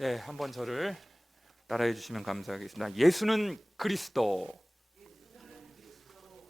예, 한번 저를 따라해 주시면 감사하겠습니다. 예수는 그리스도.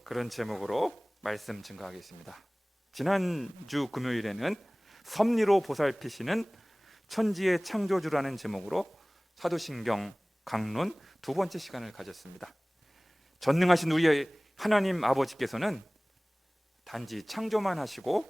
그런 제목으로 말씀 증거하겠습니다. 지난주 금요일에는 섭리로 보살피시는 천지의 창조주라는 제목으로 사도신경 강론 두 번째 시간을 가졌습니다. 전능하신 우리의 하나님 아버지께서는 단지 창조만 하시고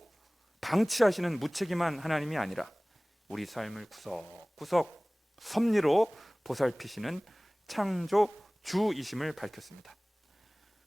방치하시는 무책임한 하나님이 아니라 우리 삶을 구석구석 섭리로 보살피시는 창조 주이심을 밝혔습니다.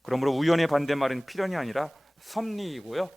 그러므로 우연의 반대말은 필연이 아니라 섭리이고요.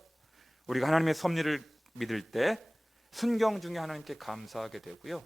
우리가 하나님의 섭리를 믿을 때 순경 중에 하나님께 감사하게 되고요.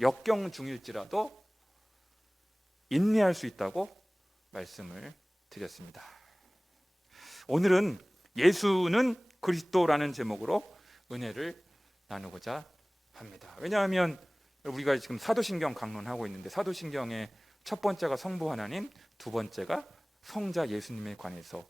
역경 중일지라도 인내할 수 있다고 말씀을 드렸습니다. 오늘은 예수는 그리스도라는 제목으로 은혜를 나누고자 합니다. 왜냐하면 우리가 지금 사도신경 강론하고 있는데 사도신경의 첫 번째가 성부 하나님, 두 번째가 성자 예수님에 관해서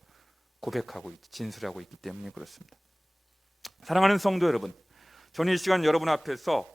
고백하고 있, 진술하고 있기 때문에 그렇습니다. 사랑하는 성도 여러분, 저는 이 시간 여러분 앞에서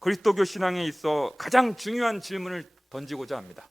그리스도교 신앙에 있어 가장 중요한 질문을 던지고자 합니다.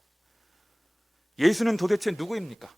예수는 도대체 누구입니까?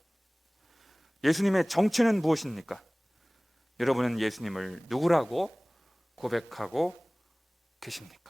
예수님의 정체는 무엇입니까? 여러분은 예수님을 누구라고 고백하고 계십니까?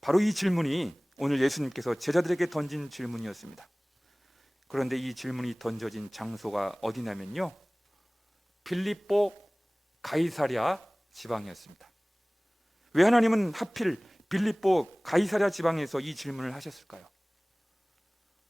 바로 이 질문이 오늘 예수님께서 제자들에게 던진 질문이었습니다. 그런데 이 질문이 던져진 장소가 어디냐면요. 빌립보 가이사랴 지방이었습니다. 왜 하나님은 하필 빌립보 가이사랴 지방에서 이 질문을 하셨을까요?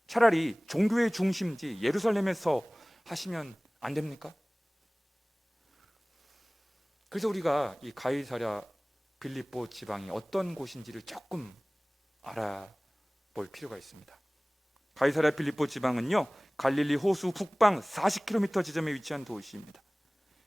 차라리 종교의 중심지 예루살렘에서 하시면 안 됩니까? 그래서 우리가 이 가이사랴 빌립보 지방이 어떤 곳인지를 조금 알아볼 필요가 있습니다. 가이사랴 빌립보 지방은요 갈릴리 호수 북방 40km 지점에 위치한 도시입니다.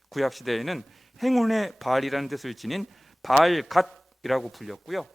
구약 시대에는 행운의 바알이라는 뜻을 지닌 바알갓이라고 불렸고요.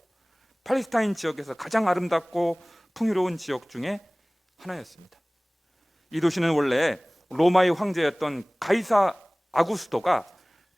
팔레스타인 지역에서 가장 아름답고 풍요로운 지역 중에 하나였습니다. 이 도시는 원래 로마의 황제였던 가이사 아구스토가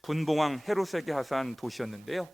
분봉왕 헤롯에게 하사한 도시였는데요.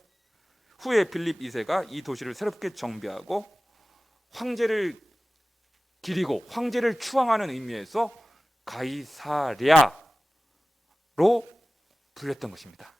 후에 빌립 2세가 이 도시를 새롭게 정비하고 황제를 기리고 황제를 추앙하는 의미에서 가이사랴로 불렸던 것입니다.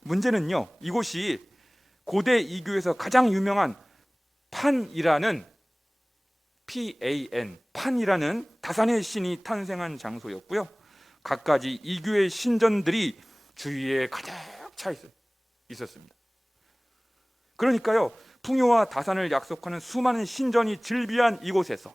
문제는요. 이곳이 고대 이교에서 가장 유명한 판이라는 PAN 판이라는 다산의 신이 탄생한 장소였고요. 갖가지 이교의 신전들이 주위에 가득 차 있었습니다. 그러니까요. 풍요와 다산을 약속하는 수많은 신전이 즐비한 이곳에서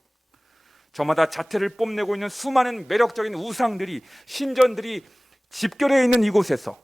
저마다 자태를 뽐내고 있는 수많은 매력적인 우상들이 신전들이 집결해 있는 이곳에서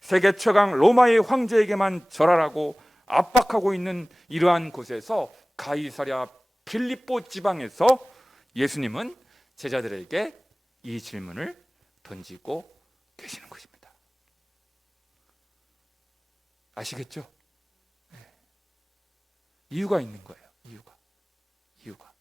세계 최강 로마의 황제에게만 절하라고 압박하고 있는 이러한 곳에서 가이사랴 필리포 지방에서 예수님은 제자들에게 이 질문을 던지고 계시는 것입니다. 아시겠죠? 네. 이유가 있는 거예요. 이유가. 이유가.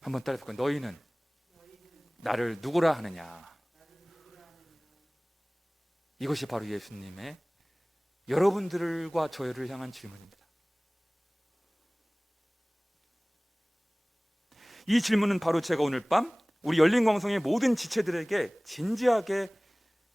한번 따라해 볼까요? 너희는 나를 누구라 하느냐? 이것이 바로 예수님의 여러분들과 저희를 향한 질문입니다. 이 질문은 바로 제가 오늘 밤 우리 열린 광성의 모든 지체들에게 진지하게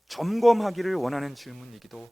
점검하기를 원하는 질문이기도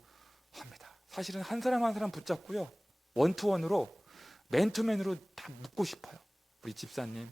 합니다. 사실은 한 사람 한 사람 붙잡고요. 원투원으로 맨투맨으로 다 묻고 싶어요. 우리 집사님,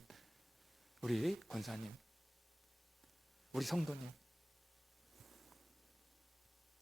우리 권사님, 우리 성도님.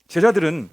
제자들은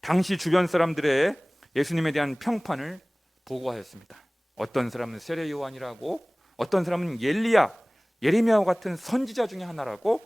당시 주변 사람들의 예수님에 대한 평판을 보고하였습니다. 어떤 사람은 세례 요한이라고, 어떤 사람은 엘리야, 예레미야와 같은 선지자 중에 하나라고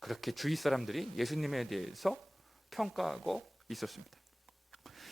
그렇게 주위 사람들이 예수님에 대해서 평가하고 있었습니다.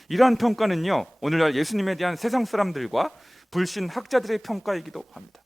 이러한 평가는요, 오늘날 예수님에 대한 세상 사람들과 불신 학자들의 평가이기도 합니다.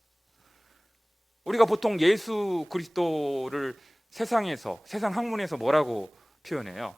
우리가 보통 예수 그리스도를 세상에서 세상 학문에서 뭐라고 표현해요?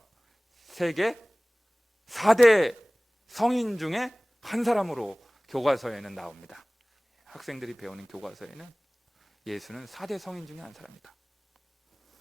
세계 4대 성인 중에 한 사람으로 교과서에는 나옵니다. 학생들이 배우는 교과서에는 예수는 4대 성인 중에 한 사람이다.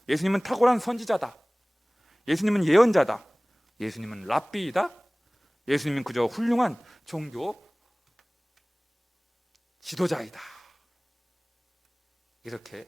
예수님은 탁월한 선지자다. 예수님은 예언자다. 예수님은 랍비이다. 예수님은 그저 훌륭한 종교 지도자이다. 이렇게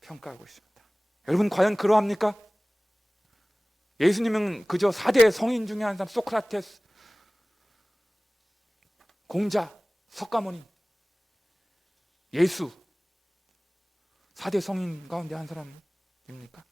평가하고 있습니다. 여러분 과연 그러합니까? 예수님은 그저 4대 성인 중에 한 사람 소크라테스 공자 석가모니 예수 4대 성인 가운데 한 사람입니까?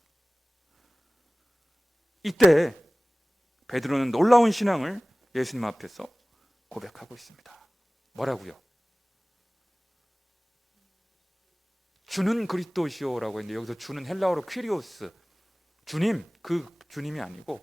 이때 베드로는 놀라운 신앙을 예수님 앞에서 고백하고 있습니다. 뭐라고요? 주는 그리스도시오라고 했는데 여기서 주는 헬라어로 퀴리오스 주님 그 주님이 아니고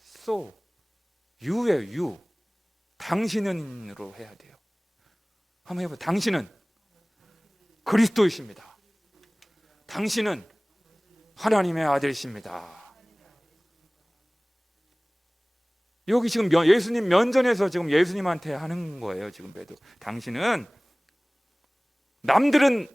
so you의 you 당신은으로 해야 돼요. 한번 해봐. 당신은 그리스도이십니다. 당신은 하나님의 아들이십니다. 여기 지금 면- 예수님 면전에서 지금 예수님한테 하는 거예요. 지금 배도 당신은 남들은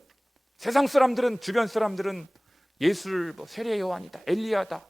세상 사람들은 주변 사람들은 예수를 뭐 세례 요한이다, 엘리야다,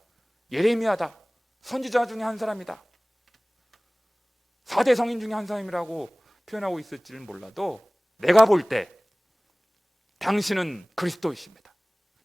예레미야다, 선지자 중에 한 사람이다. 4대 성인 중에 한 사람이라고 표현하고 있을지는 몰라도 내가 볼 때 당신은 그리스도이십니다.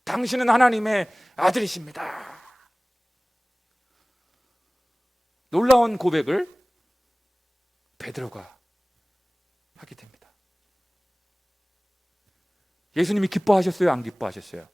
당신은 하나님의 아들이십니다. 놀라운 고백을 베드로가 하게 됩니다. 예수님이 기뻐하셨어요? 안 기뻐하셨어요?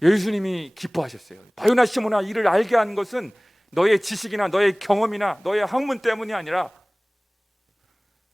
예수님이 기뻐하셨어요. 바요나 시모나 이를 알게 한 것은 너의 지식이나 너의 경험이나 너의 학문 때문이 아니라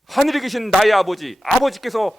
하늘에 계신 나의 아버지, 아버지께서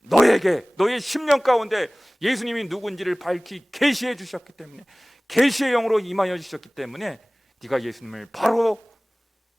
너에게 너의 심령 가운데 예수님이 누군지를 밝히 계시해 주셨기 때문에 계시의 영으로 임하여 주셨기 때문에 네가 예수님을 바로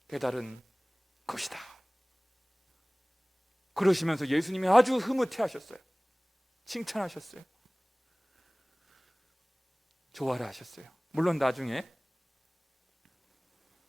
깨달은 것이다. 그러시면서 예수님이 아주 흐뭇해하셨어요. 칭찬하셨어요. 좋아라 하셨어요. 물론 나중에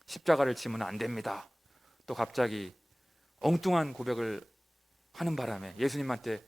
십자가를 지면 안 됩니다. 또 갑자기 엉뚱한 고백을 하는 바람에 예수님한테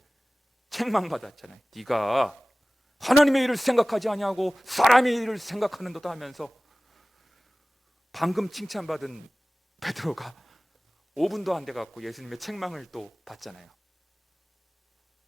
책망받았잖아요. 네가 하나님의 일을 생각하지 아니하고 사람의 일을 생각하는도다 하면서 방금 칭찬받은 베드로가 5분도 안 돼 갖고 예수님의 책망을 또 받잖아요.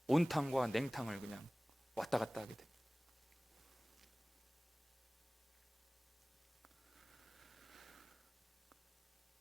온탕과 냉탕을 그냥 왔다 갔다 하게 됩니다.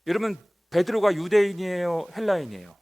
여러분 베드로가 유대인이에요, 헬라인이에요?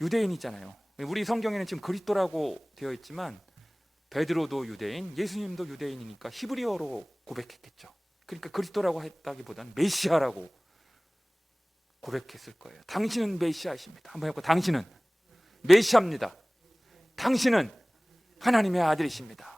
유대인이잖아요. 우리 성경에는 지금 그리스도라고 되어 있지만 베드로도 유대인, 예수님도 유대인이니까 히브리어로 고백했겠죠. 그러니까 그리스도라고 했다기보다는 메시아라고 고백했을 거예요. 당신은 메시아이십니다. 한번 해보 당신은 메시아입니다. 당신은 하나님의 아들이십니다.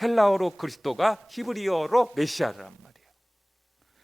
헬라어로 그리스도가 히브리어로 메시아란 말이에요.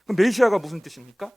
그럼 메시아가 무슨 뜻입니까?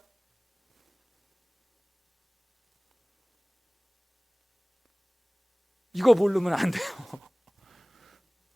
이거 모르면 안 돼요.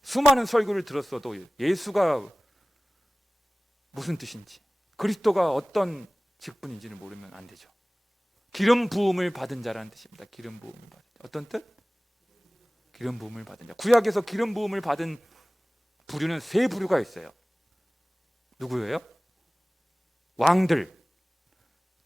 수많은 설교를 들었어도 예수가 무슨 뜻인지, 그리스도가 어떤 직분인지를 모르면 안 되죠. 기름 부음을 받은 자라는 뜻입니다. 기름 부음을 받은 자. 어떤 뜻? 기름 부음을 받은 자. 구약에서 기름 부음을 받은 부류는 세 부류가 있어요. 누구예요? 왕들,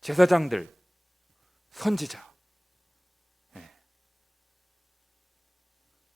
제사장들, 선지자.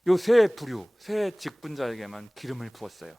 요세 부류, 세 직분자에게만 기름을 부었어요.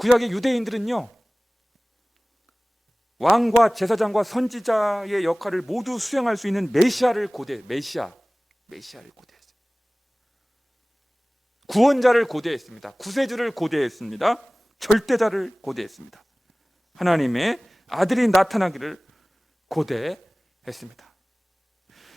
구약의 유대인들은요, 왕과 제사장과 선지자의 역할을 모두 수행할 수 있는 메시아를 고대, 메시아, 메시아를 고대했어요. 구원자를 고대했습니다. 구세주를 고대했습니다. 절대자를 고대했습니다. 하나님의 아들이 나타나기를 고대했습니다.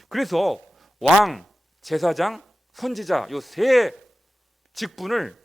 그래서 왕, 제사장, 선지자 요 세 직분을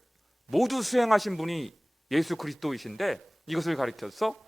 모두 수행하신 분이 예수 그리스도이신데 이것을 가리켜서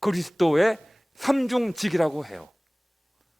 그리스도의 삼중직이라고 해요.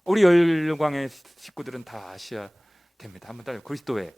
우리 열광의 식구들은 다 아셔야 됩니다. 한번 따라 그리스도의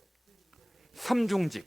삼중직.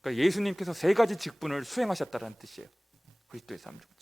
그러니까 예수님께서 세 가지 직분을 수행하셨다는 뜻이에요. 그리스도의 삼중직.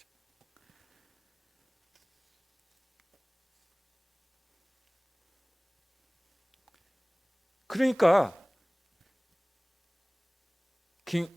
그러니까 김,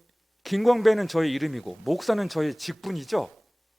김광배는 저의 이름이고 목사는 저의 직분이죠.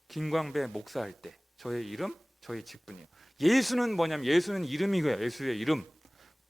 김광배 목사할 때 저의 이름, 저의 직분이요. 예수는 뭐냐면 예수는 이름이고요. 예수의 이름.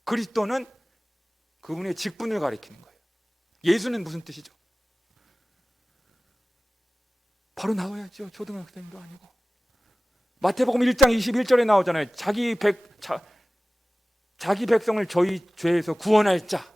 그리스도는 그분의 직분을 가리키는 거예요. 예수는 무슨 뜻이죠? 바로 나와야죠. 초등학생도 아니고. 마태복음 1장 21절에 나오잖아요. 자기 백 자, 자기 백성을 저희 죄에서 구원할 자.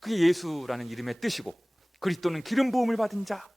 그게 예수라는 이름의 뜻이고 그리스도는 기름 부음을 받은 자.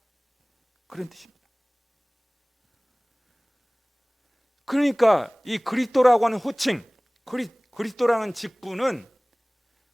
그런 뜻입니다. 그러니까 이 그리스도라고 하는 호칭, 그리, 그리스도라는 직분은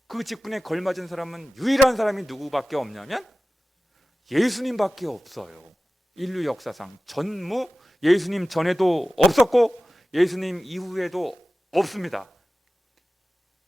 그 직분에 걸맞은 사람은 유일한 사람이 누구밖에 없냐면 예수님밖에 없어요. 인류 역사상 전무 예수님 전에도 없었고 예수님 이후에도 없습니다.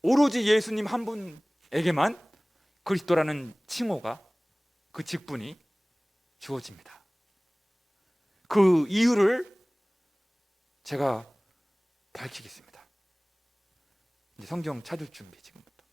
오로지 예수님 한 분에게만 그리스도라는 칭호가 그 직분이 주어집니다. 그 이유를 제가 밝히겠습니다. 이제 성경 찾을 준비 지금부터.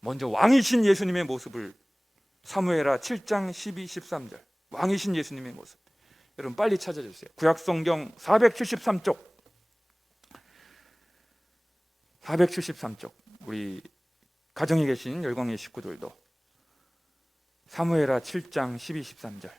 먼저 왕이신 예수님의 모습을 사무엘하 7장 12, 13절 왕이신 예수님의 모습 여러분 빨리 찾아주세요. 구약 성경 473쪽 473쪽 우리 가정에 계신 열광의 식구들도 사무엘하 7장 12, 13절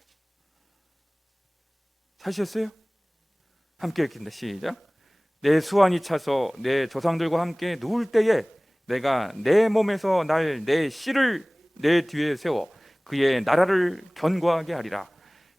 찾으셨어요? 함께 읽겠습니다. 시작. 내 수완이 차서 내 조상들과 함께 누울 때에 내가 내 몸에서 날 내 씨를 내 뒤에 세워 그의 나라를 견고하게 하리라.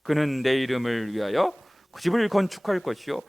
그는 내 이름을 위하여 그 집을 건축할 것이요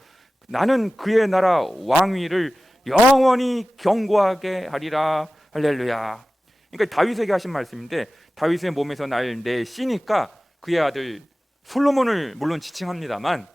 나는 그의 나라 왕위를 영원히 견고하게 하리라. 할렐루야. 그러니까 다윗에게 하신 말씀인데 다윗의 몸에서 날 내 씨니까 그의 아들 솔로몬을 물론 지칭합니다만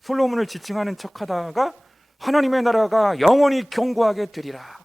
솔로몬을 지칭하는 척하다가 하나님의 나라가 영원히 견고하게 되리라.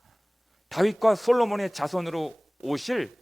다윗과 솔로몬의 자손으로 오실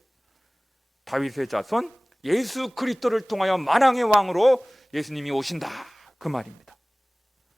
다윗의 자손 예수 그리스도를 통하여 만왕의 왕으로 예수님이 오신다. 그 말입니다.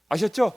아셨죠?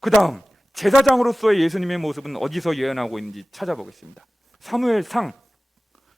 그다음 제사장으로서의 예수님의 모습은 어디서 예언하고 있는지 찾아보겠습니다. 사무엘상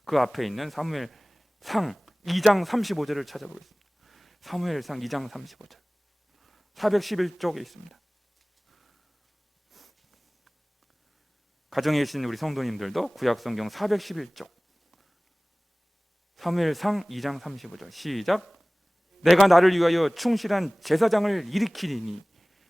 그 앞에 있는 사무엘상 2장 35절을 찾아보겠습니다. 사무엘상 2장 35절. 411쪽에 있습니다. 가정에 계신 우리 성도님들도 구약 성경 411쪽. 사무엘상 2장 35절. 시작. 내가 나를 위하여 충실한 제사장을 일으키리니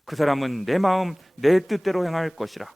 그 사람은 내 마음 내 뜻대로 행할 것이라.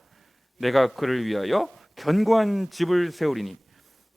내가 그를 위하여 견고한 집을 세우리니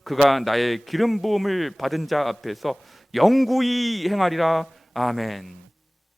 그가 나의 기름 부음을 받은 자 앞에서 영구히 행하리라. 아멘.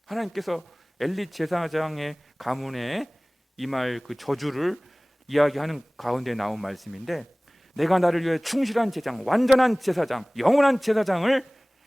하나님께서 엘리 제사장의 가문에 이 말 그 저주를 이야기하는 가운데 나온 말씀인데 내가 나를 위해 충실한 제장, 완전한 제사장, 영원한 제사장을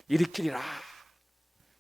일으키리라.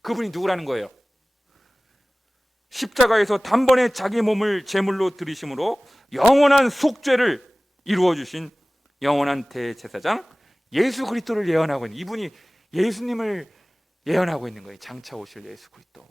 그분이 누구라는 거예요? 십자가에서 단번에 자기 몸을 제물로 드리심으로 영원한 속죄를 이루어 주신 영원한 대제사장 예수 그리스도를 예언하고 있는 이분이 예수님을 예언하고 있는 거예요. 장차 오실 예수 그리스도.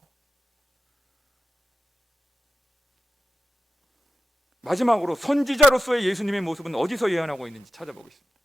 마지막으로 선지자로서의 예수님의 모습은 어디서 예언하고 있는지 찾아보겠습니다.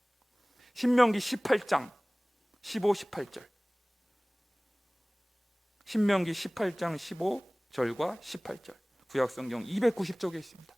신명기 18장 15, 18절. 신명기 18장 15 절과 18절. 구약 성경 290쪽에 있습니다.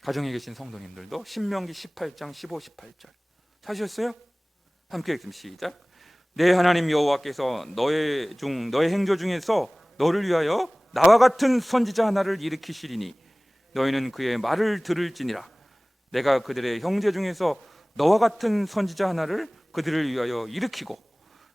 가정에 계신 성도님들도 신명기 18장 15, 18절. 찾으셨어요? 함께 읽습니다. 시작. 내 하나님 여호와께서 너의 중 너의 행조 중에서 너를 위하여 나와 같은 선지자 하나를 일으키시리니 너희는 그의 말을 들을지니라. 내가 그들의 형제 중에서 너와 같은 선지자 하나를 그들을 위하여 일으키고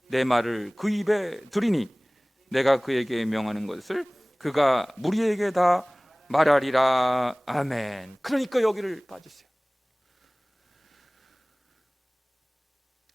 내 말을 그 입에 들이니 내가 그에게 명하는 것을 그가 무리에게 다 말하리라. 아멘. 그러니까 여기를 봐주세요.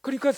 그러니까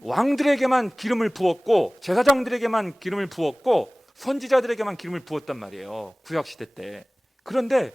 왕들에게만 기름을 부었고 제사장들에게만 기름을 부었고 선지자들에게만 기름을 부었단 말이에요. 구약 시대 때. 그런데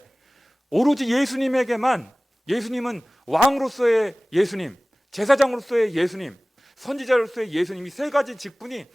오로지 예수님에게만 예수님은 왕으로서의 예수님, 제사장으로서의 예수님, 선지자로서의 예수님이 세 가지 직분이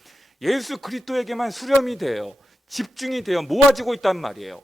예수 그리스도에게만 수렴이 돼요. 집중이 되어 모아지고 있단 말이에요.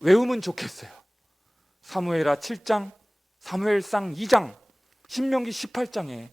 외우면 좋겠어요. 사무엘하 7장, 사무엘상 2장, 신명기 18장에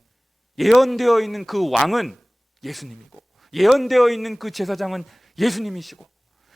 예언되어 있는 그 왕은 예수님이고 예언되어 있는 그 제사장은 예수님이시고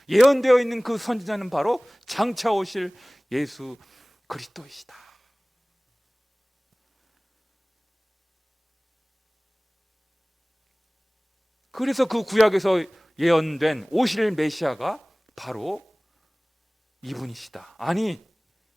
예언되어 있는 그 선지자는 바로 장차 오실 예수 그리스도이시다. 그래서 그 구약에서 예언된 오실 메시아가 바로 이분이시다. 아니,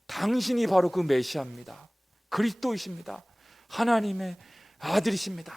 당신이 바로 그 메시아입니다. 그리스도이십니다. 하나님의 아들이십니다.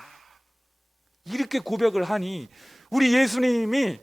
이렇게 고백을 하니 우리 예수님이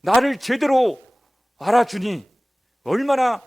나를 제대로 알아주니 얼마나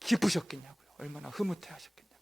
기쁘셨겠냐고요. 얼마나 흐뭇해 하셨겠냐고요.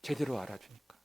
제대로 알아주니까.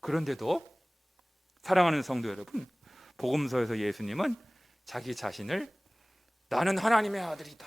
그런데도 사랑하는 성도 여러분, 복음서에서 예수님은 자기 자신을 나는 하나님의 아들이다.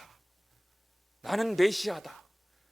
나는 메시아다.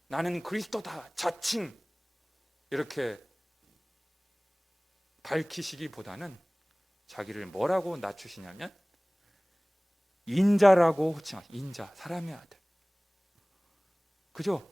나는 그리스도다. 자칭 이렇게 밝히시기보다는 자기를 뭐라고 낮추시냐면 인자라고 호칭하시 인자 사람의 아들. 그죠?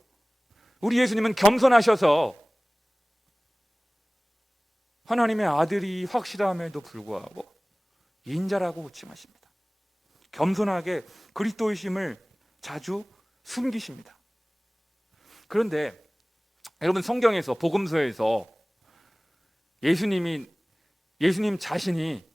우리 예수님은 겸손하셔서 하나님의 아들이 확실함에도 불구하고 인자라고 호칭하십니다. 겸손하게 그리스도의심을 자주 숨기십니다. 그런데 여러분 성경에서 복음서에서 예수님이 예수님 자신이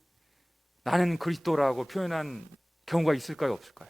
나는 그리스도라고 표현한 경우가 있을까요, 없을까요?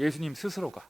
예수님 스스로가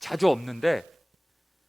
자주 없는데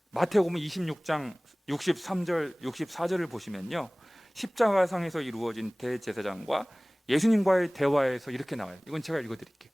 마태복음 26장 63절 64절을 보시면요. 십자가상에서 이루어진 대제사장과 예수님과의 대화에서 이렇게 나와요. 이건 제가 읽어 드릴게요.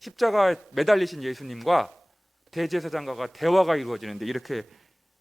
십자가에 매달리신 예수님과 대제사장과가 대화가 이루어지는데 이렇게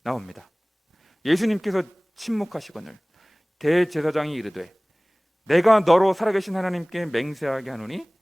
나옵니다. 예수님께서 침묵하시거늘 대제사장이 이르되 내가 너로 살아계신 하나님께 맹세하게 하노니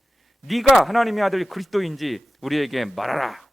네가 하나님의 아들 그리스도인지 우리에게 말하라.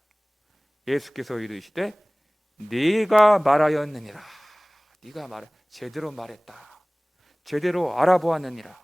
예수께서 이르시되 네가 말하였느니라. 네가 말 제대로 말했다. 제대로 알아보았느니라.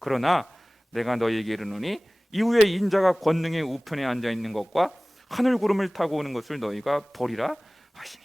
그러나 내가 너희에게 이르노니 이후에 인자가 권능의 우편에 앉아 있는 것과 하늘 구름을 타고 오는 것을 너희가 보리라 하시니.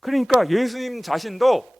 그러니까 예수님 자신도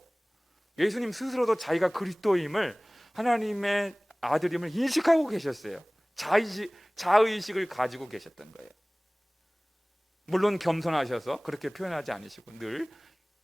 예수님 스스로도 자기가 그리스도임을 하나님의 아들임을 인식하고 계셨어요. 자의식, 자의식을 가지고 계셨던 거예요. 물론 겸손하셔서 그렇게 표현하지 않으시고 늘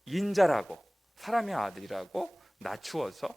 인자라고 사람의 아들이라고 낮추어서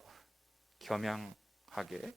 겸양하게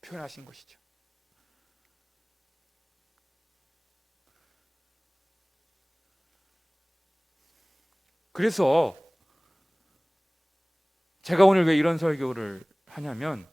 표현하신 것이죠. 그래서 제가 오늘 왜 이런 설교를 하냐면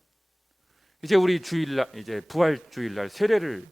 이제 우리 주일날 이제 부활 주일날 세례를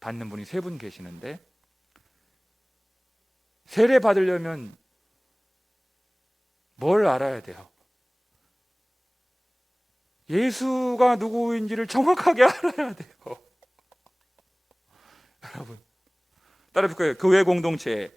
받는 분이 세 분 계시는데 세례 받으려면 뭘 알아야 돼요? 예수가 누구인지를 정확하게 알아야 돼요. 여러분 따라볼 거예요. 교회 공동체에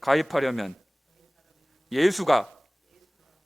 가입하려면 예수가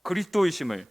그리스도이심을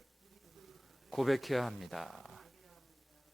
고백해야 합니다.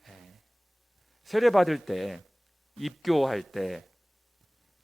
네. 세례 받을 때, 입교할 때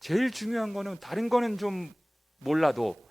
제일 중요한 거는 다른 거는 좀 몰라도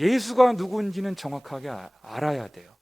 예수가 누구인지는 정확하게 아- 알아야 돼요.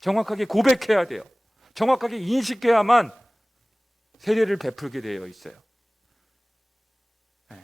정확하게 고백해야 돼요. 정확하게 인식해야만 세례를 베풀게 되어 있어요. 네.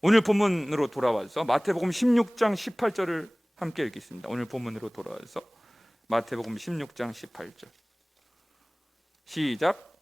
오늘 본문으로 돌아와서 마태복음 16장 18절을 함께 읽겠습니다. 오늘 본문으로 돌아와서 마태복음 16장 18절. 시작.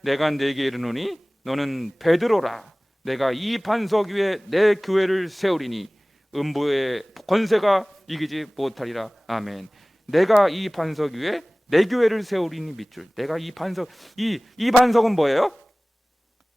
내가 네게 이르노니 너는 베드로라. 내가 이 반석 위에 내 교회를 세우리니 음부의 권세가 이기지 못하리라. 아멘. 내가 이 반석 위에 내 교회를 세우리니 밑줄. 내가 이 반석 이 이 반석은 뭐예요?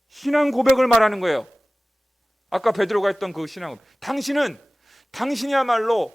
신앙 고백을 말하는 거예요. 아까 베드로가 했던 그 신앙. 당신은 당신이야말로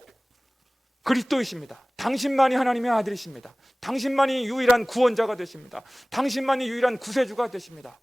그리스도이십니다. 당신만이 하나님의 아들이십니다. 당신만이 유일한 구원자가 되십니다. 당신만이 유일한 구세주가 되십니다.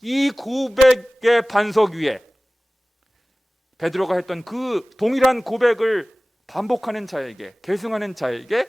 이 고백의 반석 위에 베드로가 했던 그 동일한 고백을 반복하는 자에게 계승하는 자에게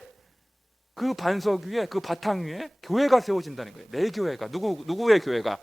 그 반석 위에 그 바탕 위에 교회가 세워진다는 거예요. 내 교회가 누구 누구의 교회가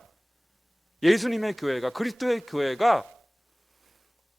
예수님의 교회가 그리스도의 교회가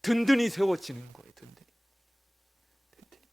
든든히 세워지는 거예요. 든든히. 든든히.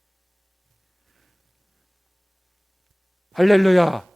할렐루야.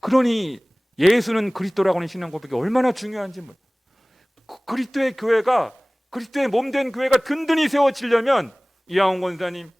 그러니 예수는 그리스도라고 하는 신앙 고백이 얼마나 중요한지 몰. 그- 그리스도의 교회가 그리스도의 몸 된 교회가 든든히 세워지려면 이하원 권사님,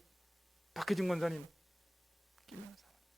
박혜진 권사님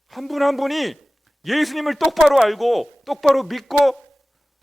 한 분한 분이 예수님을 똑바로 알고 똑바로 믿고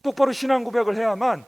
똑바로 신앙 고백을 해야만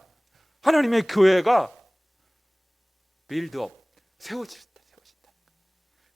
하나님의 교회가 빌드업 세워진다. 세워진다.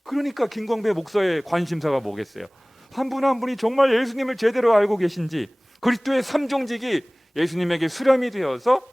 그러니까 김광배 목사의 관심사가 뭐겠어요? 한분한 분이 정말 예수님을 제대로 알고 계신지 그리스도의 삼종직이 예수님에게 수렴이 되어서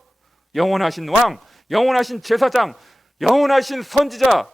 영원하신 왕, 영원하신 제사장, 영원하신 선지자는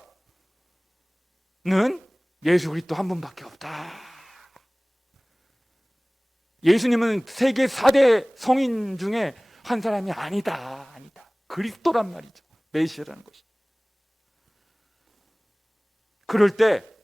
예수 그리스도 한 분밖에 없다. 예수님은 세계 4대 성인 중에 한 사람이 아니다. 아니다. 그리스도란 말이죠. 메시아라는 것이. 그럴 때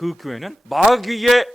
그 교회는 마귀의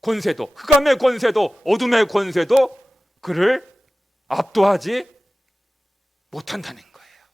권세도, 흑암의 권세도, 어둠의 권세도 그를 압도하지 못한다는 거예요.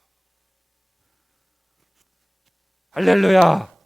할렐루야.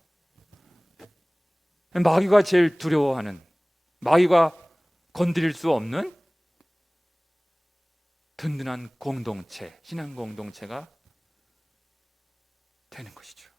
마귀가 제일 두려워하는 마귀가 건드릴 수 없는 든든한 공동체, 신앙 공동체가 되는 것이죠.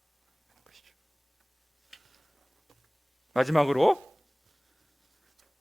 마지막으로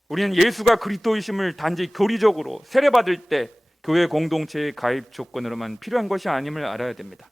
우리는 예수가 그리스도이심을 단지 교리적으로 세례받을 때 교회 공동체의 가입 조건으로만 필요한 것이 아님을 알아야 됩니다.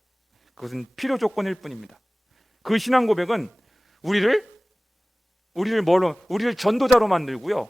그것은 필요 조건일 뿐입니다. 그 신앙 고백은 우리를 우리를 뭐로 우리를 전도자로 만들고요.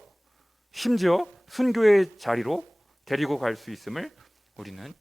심지어 순교의 자리로 데리고 갈 수 있음을 우리는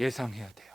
예상해야 돼요.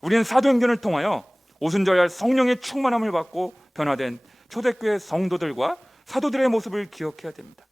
우리는 사도행전을 통하여 오순절날 성령의 충만함을 받고 변화된 초대교회 성도들과 사도들의 모습을 기억해야 됩니다.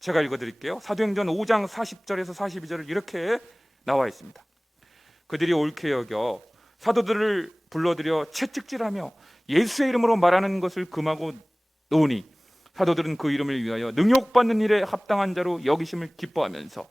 제가 읽어드릴게요. 사도행전 5장 40절에서 42절을 이렇게 나와 있습니다. 그들이 옳게 여겨 사도들을 불러들여 채찍질하며 예수의 이름으로 말하는 것을 금하고 놓으니 사도들은 그 이름을 위하여 능욕받는 일에 합당한 자로 여기심을 기뻐하면서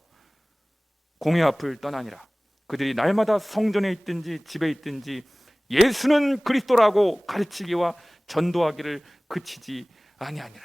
공회 앞을 떠나니라. 그들이 날마다 성전에 있든지 집에 있든지 예수는 그리스도라고 가르치기와 전도하기를 그치지 아니하니라.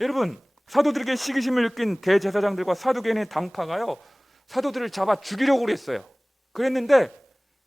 여러분 사도들에게 시기심을 느낀 대제사장들과 사두개인의 당파가요 사도들을 잡아 죽이려고 그랬어요. 그랬는데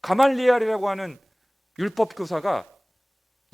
가말리알이라고 하는 율법 교사가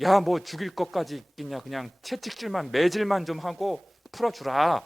야 뭐 죽일 것까지 있겠냐 그냥 채찍질만 매질만 좀 하고 풀어주라.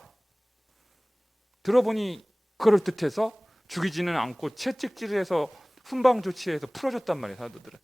들어보니 그럴 듯해서 죽이지는 않고 채찍질해서 훈방 조치해서 풀어줬단 말이에요 사도들은.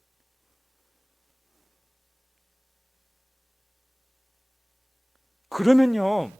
그러면요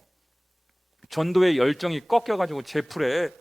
전도의 열정이 꺾여가지고 제풀에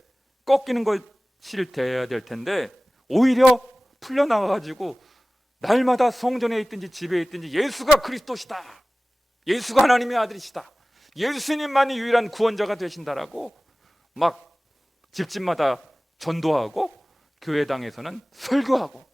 꺾이는 것이 돼야 될 텐데 오히려 풀려 나가가지고 날마다 성전에 있든지 집에 있든지 예수가 그리스도시다. 예수가 하나님의 아들이시다. 예수님만이 유일한 구원자가 되신다라고 막 집집마다 전도하고 교회당에서는 설교하고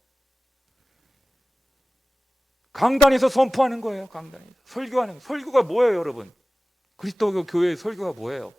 강단에서 선포하는 거예요. 강단에서 설교하는 거. 설교가 뭐예요, 여러분? 그리스도 교회의 설교가 뭐예요?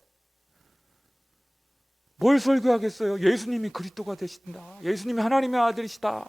뭘 설교하겠어요? 예수님이 그리스도가 되신다. 예수님이 하나님의 아들이시다.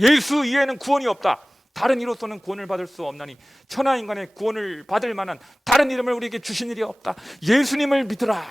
예수 이외에는 구원이 없다. 다른 이로서는 구원을 받을 수 없나니 천하 인간의 구원을 받을 만한 다른 이름을 우리에게 주신 일이 없다. 예수님을 믿으라.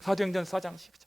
사도행전 4장 12절.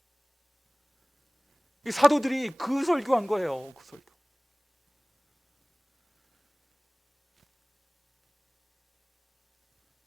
이 사도들이 그 설교한 거예요. 그 설교.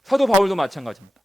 사도 바울도 마찬가지입니다.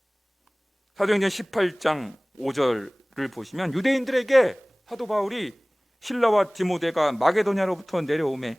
사도행전 18장 5절을 보시면 유대인들에게 사도 바울이 신라와 디모데가 마게도냐로부터 내려오매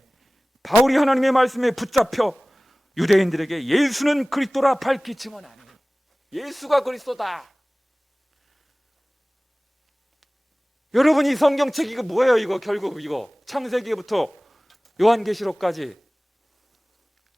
바울이 하나님의 말씀에 붙잡혀 유대인들에게 예수는 그리스도라 밝히 증언하니. 예수가 그리스도다. 여러분 이 성경책 이거 뭐예요 이거? 결국 이거. 창세기부터 요한계시록까지.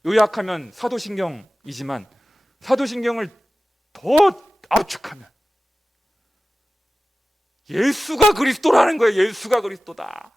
요약하면 사도신경이지만 사도신경을 더 압축하면 예수가 그리스도라는 거예요. 예수가 그리스도다.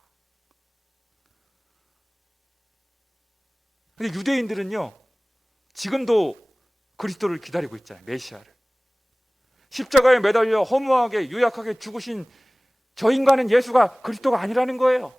근데 유대인들은요, 지금도 그리스도를 기다리고 있잖아요. 메시아를. 십자가에 매달려 허무하게 유약하게 죽으신 저 인간은 예수가 그리스도가 아니라는 거예요.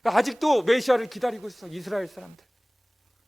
그러니까 아직도 메시아를 기다리고 있어 이스라엘 사람들.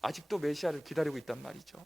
아직도 메시아를 기다리고 있단 말이죠.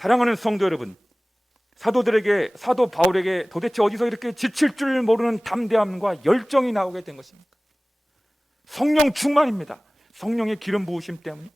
사랑하는 성도 여러분, 사도들에게 사도 바울에게 도대체 어디서 이렇게 지칠 줄 모르는 담대함과 열정이 나오게 된 것입니까? 성령 충만입니다. 성령의 기름 부으심 때문에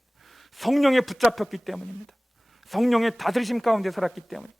성령에 붙잡혔기 때문입니다. 성령의 다스리심 가운데 살았기 때문에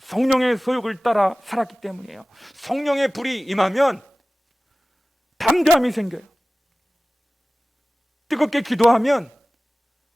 성령의 소욕을 따라 살았기 때문이에요. 성령의 불이 임하면 담대함이 생겨요. 뜨겁게 기도하면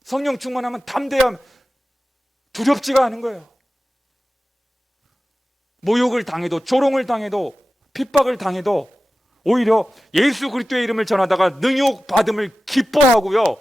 성령 충만하면 담대함 두렵지가 않은 거예요. 모욕을 당해도 조롱을 당해도 핍박을 당해도 오히려 예수 그리스도의 이름을 전하다가 능욕 받음을 기뻐하고요.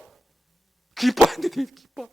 기뻐하는데 기뻐.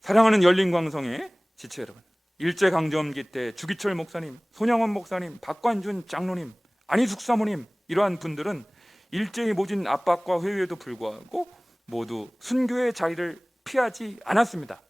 사랑하는 열린 광성의 지체 여러분. 일제 강점기 때 주기철 목사님, 손양원 목사님, 박관준 장로님, 안희숙 사모님 이러한 분들은 일제히 모진 압박과 회유에도 불구하고 모두 순교의 자리를 피하지 않았습니다.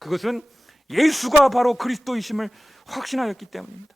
그것은 예수가 바로 그리스도이심을 확신하였기 때문입니다.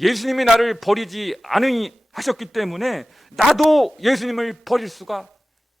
예수님이 나를 버리지 않으니 하셨기 때문에 나도 예수님을 버릴 수가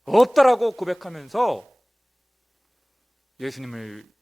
없다라고 고백하면서 예수님을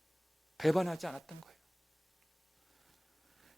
배반하지 않았던 거예요.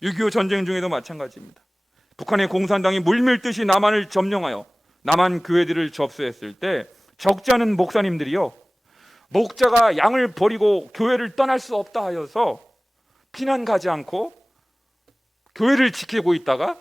6.25 전쟁 중에도 마찬가지입니다. 북한의 공산당이 물밀듯이 남한을 점령하여 남한 교회들을 접수했을 때 적지 않은 목사님들이요. 목자가 양을 버리고 교회를 떠날 수 없다 하여서 피난 가지 않고 교회를 지키고 있다가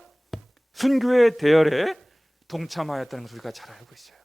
순교의 대열에 동참하였다는 것을 우리가 잘 알고 있어요.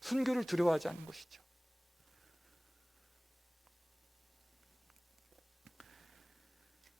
순교를 두려워하지 않는 것이죠.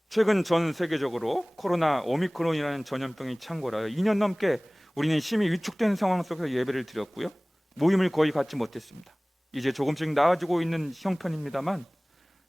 최근 전 세계적으로 코로나 오미크론이라는 전염병이 창궐하여 2년 넘게 우리는 심히 위축된 상황 속에서 예배를 드렸고요. 모임을 거의 갖지 못했습니다. 이제 조금씩 나아지고 있는 형편입니다만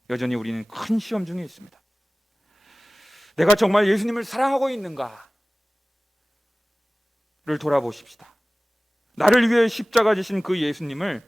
여전히 우리는 큰 시험 중에 있습니다. 내가 정말 예수님을 사랑하고 있는가를 돌아보십시다. 나를 위해 십자가 지신 그 예수님을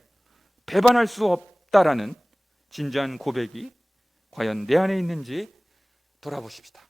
배반할 수 없다라는 진지한 고백이 과연 내 안에 있는지 돌아보십시다.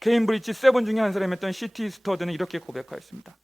케임브리지 세븐 중에 한 사람이었던 시티 스터드는 이렇게 고백하였습니다.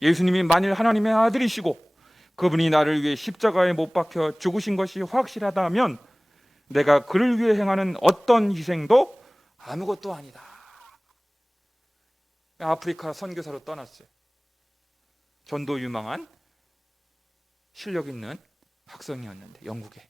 예수님이 만일 하나님의 아들이시고 그분이 나를 위해 십자가에 못 박혀 죽으신 것이 확실하다면 내가 그를 위해 행하는 어떤 희생도 아무것도 아니다. 아프리카 선교사로 떠났어요. 전도 유망한 실력 있는 학생이었는데 영국에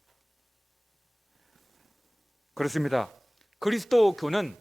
그렇습니다. 그리스도교는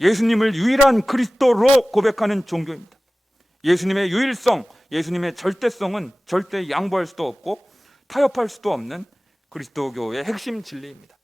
예수님을 유일한 그리스도로 고백하는 종교입니다. 예수님의 유일성, 예수님의 절대성은 절대 양보할 수도 없고 타협할 수도 없는 그리스도교의 핵심 진리입니다.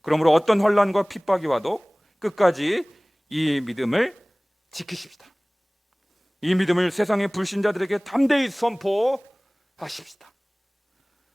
그러므로 어떤 환란과 핍박이 와도 끝까지 이 믿음을 지키십시다. 이 믿음을 세상의 불신자들에게 담대히 선포하십시다.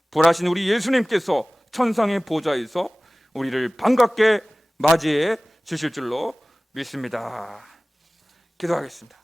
불하신 우리 예수님께서 천상의 보좌에서 우리를 반갑게 맞이해 주실 줄로 믿습니다. 기도하겠습니다.